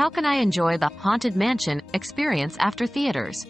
How can I enjoy the Haunted Mansion experience after theaters?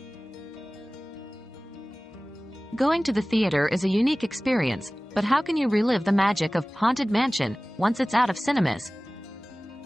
Going to the theater is a unique experience, but how can you relive the magic of Haunted Mansion once it's out of cinemas?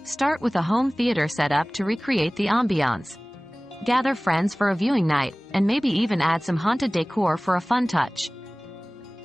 Start with a home theater setup to recreate the ambiance. Gather friends for a viewing night, and maybe even add some haunted decor for a fun touch.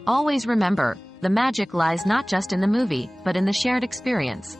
Always remember, the magic lies not just in the movie, but in the shared experience.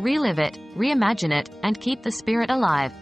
Relive it, reimagine it, and keep the spirit alive.